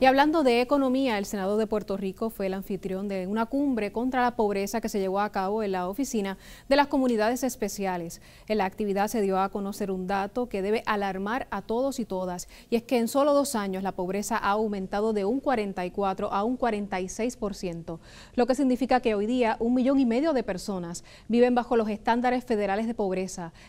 Y hablando de economía, el Senado de Puerto Rico fue el anfitrión de una cumbre contra la pobreza que se llevó a cabo en la oficina de las comunidades especiales. En la actividad se dio a conocer un dato que debe alarmar a todos y todas, y es que en solo dos años la pobreza ha aumentado de un 44 a un 46%, lo que significa que hoy día un millón y medio de personas viven bajo los estándares federales de pobreza,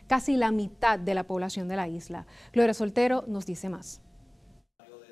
casi la mitad de la población de la isla. Gloria Soltero nos dice más.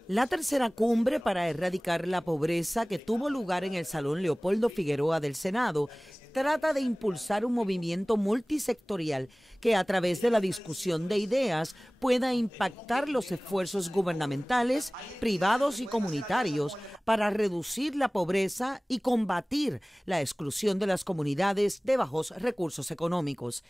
La tercera cumbre para erradicar la pobreza que tuvo lugar en el Salón Leopoldo Figueroa del Senado trata de impulsar un movimiento multisectorial que a través de la discusión de ideas pueda impactar los esfuerzos gubernamentales, privados y comunitarios para reducir la pobreza y combatir la exclusión de las comunidades de bajos recursos económicos.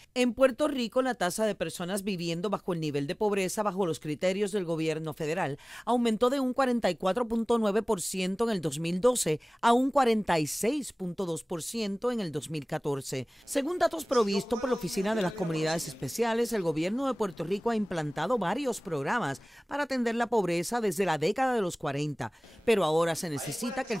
En Puerto Rico, la tasa de personas viviendo bajo el nivel de pobreza bajo los criterios del gobierno federal aumentó de un 44.9% en el 2012 a un 46.2% en el 2013. Según datos provistos por la Oficina de las Comunidades Especiales, el gobierno de Puerto Rico ha implantado varios programas para atender la pobreza desde la década de los 40, pero ahora se necesita que el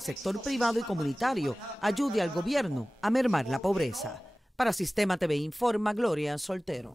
sector privado y comunitario ayude al gobierno a mermar la pobreza. Para Sistema TV Informa, Gloria Soltero.